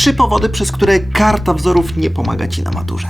trzy powody, przez które karta wzorów nie pomaga Ci na maturze.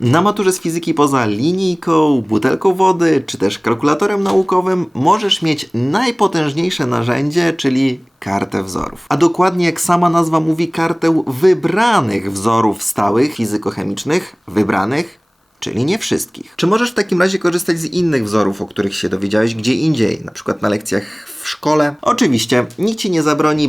Na maturze z fizyki poza linijką, butelką wody czy też kalkulatorem naukowym możesz mieć najpotężniejsze narzędzie, czyli kartę wzorów. A dokładnie jak sama nazwa mówi, kartę wybranych wzorów stałych fizykochemicznych, wybranych, czyli nie wszystkich. Czy możesz w takim razie korzystać z innych wzorów, o których się dowiedziałeś gdzie indziej, na przykład na lekcjach w szkole? Oczywiście, nikt ci nie zabroni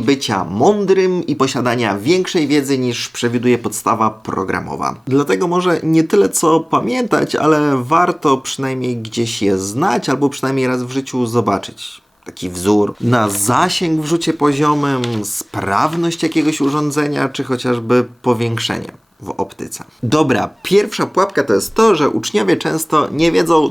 bycia mądrym i posiadania większej wiedzy niż przewiduje podstawa programowa. Dlatego może nie tyle co pamiętać, ale warto przynajmniej gdzieś je znać albo przynajmniej raz w życiu zobaczyć taki wzór na zasięg w rzucie poziomym, sprawność jakiegoś urządzenia, czy chociażby powiększenie w optyce. Dobra, pierwsza pułapka to jest to, że uczniowie często nie wiedzą,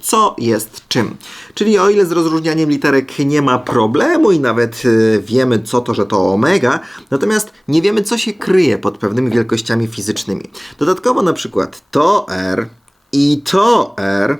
co jest czym. Czyli o ile z rozróżnianiem literek nie ma problemu i nawet y, wiemy, co to, że to omega, natomiast nie wiemy, co się kryje pod pewnymi wielkościami fizycznymi. Dodatkowo na przykład to R i to R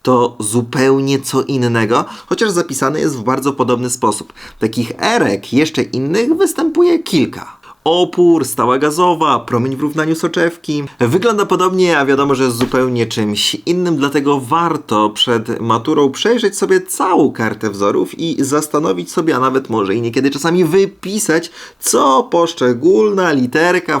to zupełnie co innego, chociaż zapisane jest w bardzo podobny sposób. Takich erek jeszcze innych występuje kilka. Opór, stała gazowa, promień w równaniu soczewki. Wygląda podobnie, a wiadomo, że jest zupełnie czymś innym, dlatego warto przed maturą przejrzeć sobie całą kartę wzorów i zastanowić sobie, a nawet może i niekiedy czasami wypisać, co poszczególna literka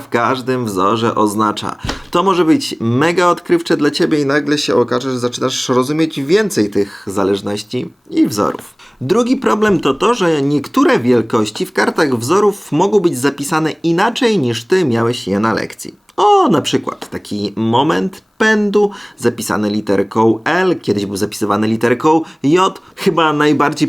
w każdym wzorze oznacza. To może być mega odkrywcze dla Ciebie i nagle się okaże, że zaczynasz rozumieć więcej tych zależności i wzorów. Drugi problem to to, że niektóre wielkości w kartach wzorów mogą być zapisane inaczej niż Ty miałeś je na lekcji. O, na przykład taki moment pędu zapisany literką L, kiedyś był zapisywany literką J, chyba najbardziej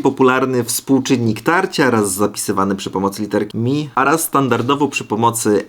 popularny współczynnik tarcia, raz zapisywany przy pomocy literki Mi, a raz standardowo przy pomocy.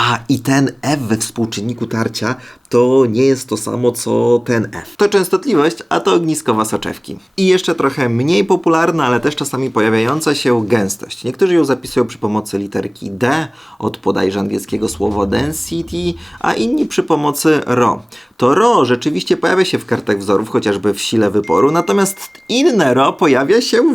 A i ten F we współczynniku tarcia to nie jest to samo co ten F. To częstotliwość, a to ogniskowa soczewki. I jeszcze trochę mniej popularna, ale też czasami pojawiająca się gęstość. Niektórzy ją zapisują przy pomocy literki D, od bodajże angielskiego słowa density, a inni przy pomocy RO. To RO rzeczywiście pojawia się w kartach wzorów, chociażby w sile wyporu, natomiast inne RO pojawia się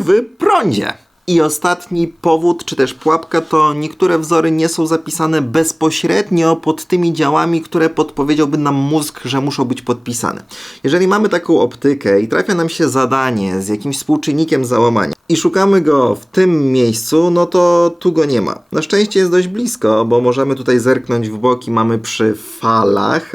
w prądzie. I ostatni powód, czy też pułapka, to niektóre wzory nie są zapisane bezpośrednio pod tymi działami, które podpowiedziałby nam mózg, że muszą być podpisane. Jeżeli mamy taką optykę i trafia nam się zadanie z jakimś współczynnikiem załamania i szukamy go w tym miejscu, no to tu go nie ma. Na szczęście jest dość blisko, bo możemy tutaj zerknąć w boki, mamy przy falach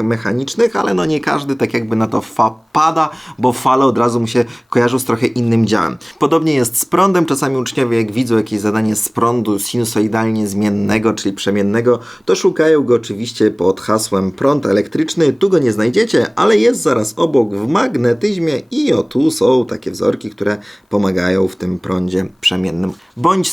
mechanicznych, ale no nie każdy tak jakby na to fa pada, bo fale od razu mu się kojarzą z trochę innym działem. Podobnie jest z prądem, czasami uczniowie jak widzą jakieś zadanie z prądu sinusoidalnie zmiennego, czyli przemiennego, to szukają go oczywiście pod hasłem prąd elektryczny. Tu go nie znajdziecie, ale jest zaraz obok w magnetyzmie i o tu są takie wzorki, które pomagają w tym prądzie przemiennym. Bądź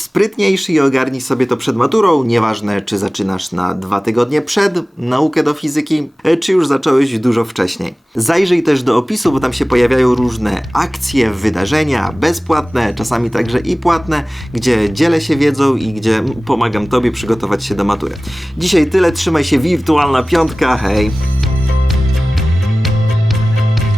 sprytniejszy i ogarnij sobie to przed maturą, nieważne czy zaczynasz na dwa tygodnie przed naukę do fizyki, e, czy już zacząłeś dużo wcześniej. Zajrzyj też do opisu, bo tam się pojawiają różne akcje, wydarzenia bezpłatne, czasami także i płatne, gdzie dzielę się wiedzą i gdzie pomagam Tobie przygotować się do matury. Dzisiaj tyle, trzymaj się wirtualna piątka, hej!